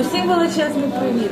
Усім величезний привіт.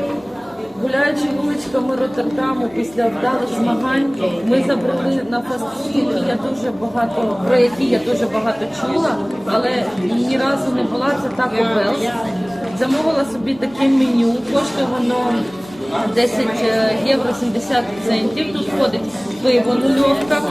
Гуляючи вуличками Роттердаму після вдалих змагань, ми забрели на фастфуд, я дуже багато про який я дуже багато чула, але ні разу не була. Це Taco Bell. Замовила собі таке меню. Коштує воно 10 євро 70 центів. Тут входить пиво нульовка,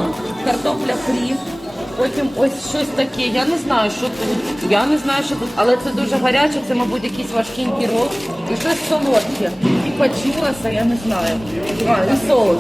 картопля фрі. Потім ось щось таке. Я не знаю, що тут. Я не знаю, що тут, але це дуже гаряче, це, мабуть, якийсь важкенький рол. І щось солодке. Типа чураса, я не знаю. А, і соус.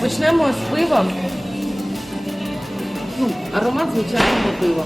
Почнемо з пива. Ну, аромат звичайного пива.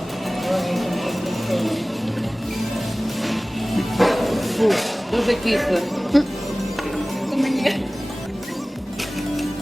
Фу, дуже кисле.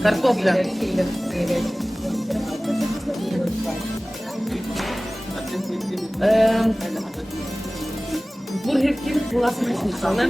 Картопля. Бургер Кінг була смачніша, але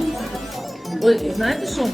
ой, знаєте що?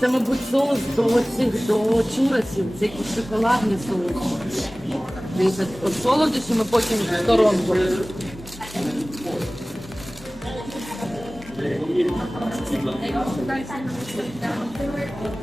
Це, мабуть, соус до цих до чурасів, це якийсь шоколадний соус. Дивіться, от солодощі ми потім в сторонку.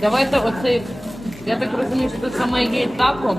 Давайте оцей, я так розумію, що це саме є тако.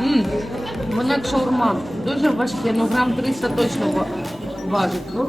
М, як шаурма. Дуже важке, ну грам 300 точно важить. Ну,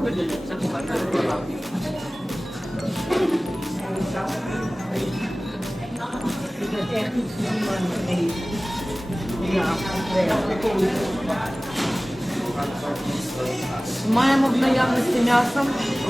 Маємо в наявності м'ясо,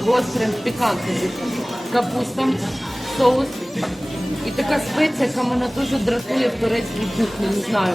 гостре, пікантне, капуста, соус і така спеція, яка мене дуже дратує в турецькій кухні, не знаю.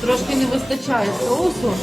Трошки не вистачає соусу,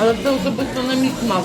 але це особисто на мій смак.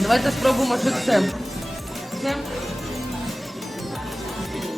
Давайте спробуємо що це. Це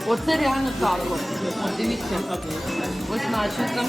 Оце реально тако. От Дивіться. Ось начинка.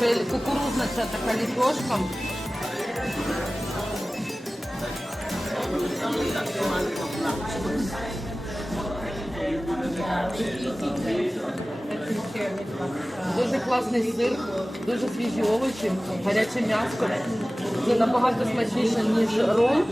Це кукурудна ця така ліпешка. Дуже класний сир, дуже свіжі овочі, гаряче м'ясо. Це набагато смачніше, ніж рол.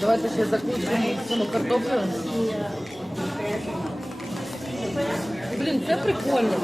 Давайте ще закручуємо цьому картоплю. Блін, це прикольно.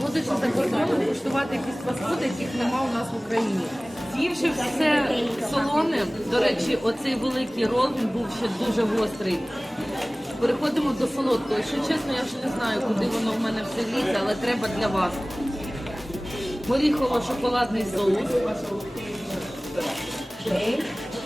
Будучи за кордоном, куштувати якісь фастфуди, яких нема у нас в Україні. З'ївши все солоне, до речі, оцей великий рол він був ще дуже гострий. Переходимо до солодкого. Якщо чесно, я вже не знаю, куди воно в мене все лізе, але треба для вас. Горіхово-шоколадний соус.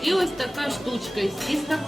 І ось така штучка із тіста.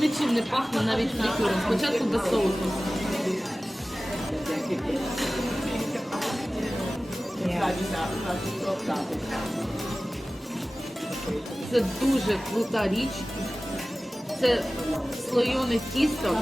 Нічим не пахне, навіть фритюром. Спочатку без соусу. Це дуже крута річ. Це слоєне тісто,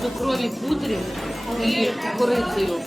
в цукровій пудрі і корицею.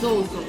Соусом.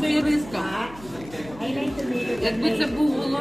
Це іриска. Якби це було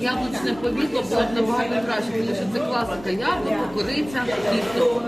яблучне повітло, було б набагато краще, тому що це класика яблуко, кориця, тісто.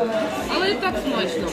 Але і так смачно.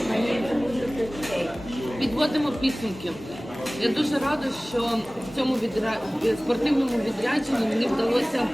Підводимо підсумки. Я дуже рада, що в цьому відра... спортивному відрядженні мені вдалося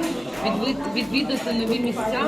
відвідати нові місця.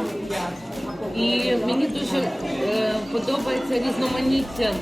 І мені дуже е, подобається різноманіття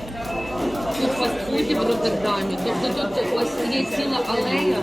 тут фастфудів в Роттердамі. Тобто тут ось є ціла алея,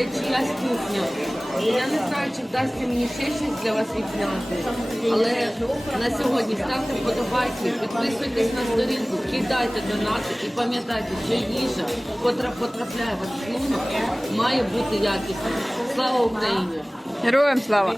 це чиясь кухня. Я не знаю, чи вдасться мені ще щось для вас відзняти, але на сьогодні ставте вподобайки, підписуйтесь на сторінку, кидайте донати і пам'ятайте, що їжа, котра потрапляє в шлунок, має бути якісною. Слава Україні! Героям слава!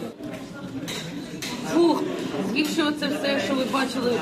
Фух, звівши оце все, що ви бачили,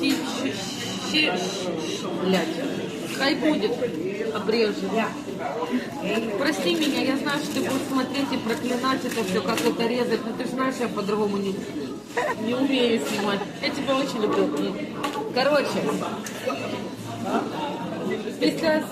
ті ще, блядь, хай будет обрежу. Прости меня, я знаю, что ты будешь смотреть и проклинать это все, как это резать, но ты же знаешь, я по-другому не, не умею снимать. Я тебя очень люблю. Короче, після...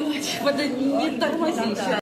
Господи, не тормози щас.